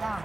да.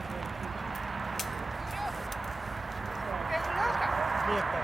Где-то.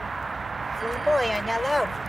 Зимой они лавку.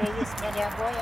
Или есть не рябой,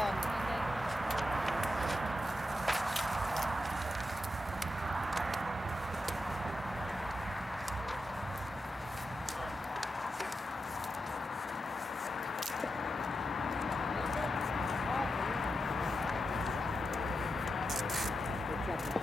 Thank you.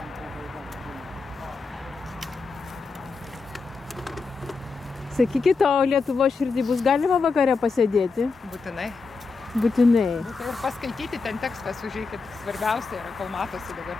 Sakykite, o Lietuvo širdį bus galima vakare pasėdėti? Būtinai. Būtinai. Būtinai ir paskaityti ten tekstas, užėjkit, svarbiausia yra, kol matosi dabar.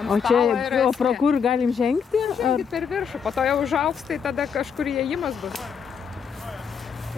Ant O čia, o pro kur galim žengti? Ar... Žengit per viršų, po to jau užaugs, tai tada kažkur įėjimas bus.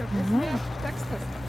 Esmė, tekstas.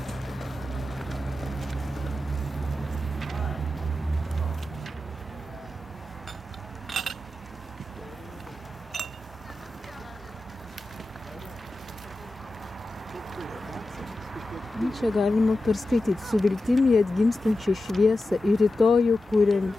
Čia galima perskaityti su viltimi į atgimstančią šviesą ir rytojų kuriant.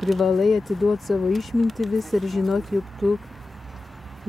Privalai atiduoti savo išmintį vis ir žinoti, juk tu,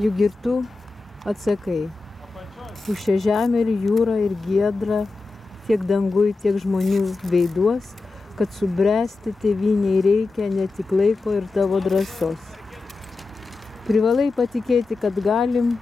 juk ir tu atsakai. Už šią žemę ir jūrą ir giedrą, tiek dangui, tiek žmonių veiduos, kad subręsti tėviniai reikia ne tik laiko ir tavo drąsos. Privalai patikėti, kad galim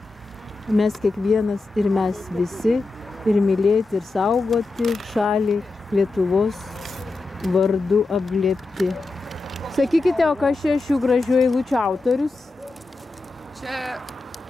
mes kiekvienas ir mes visi ir mylėti ir saugoti šalį Lietuvos vardu apglėpti. Sakykite, o kas čia šių gražių eilučių autorius? Čia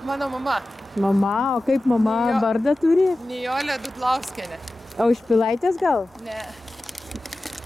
mano mama, Mama, o kaip mama Jo. vardą turi? Nijolė Dudlauskenė. O iš Pilaitės gal? Ne.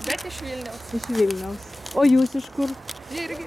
Bet iš Vilniaus. Iš Vilniaus. O jūs iš kur? Irgi.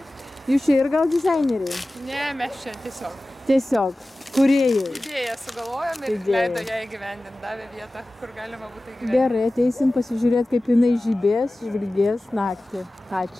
Jūs čia ir gal dizaineriai? Ne, mes čia tiesiog. Tiesiog, kuriejai. Idėją sugalvojom ir Idėją. leido ją įgyvendinti, davė vietą, kur galima būtų įgyvendinti. Gerai, ateisim pasižiūrėti, kaip jinai žibės, žvilgės naktį. Ačiū.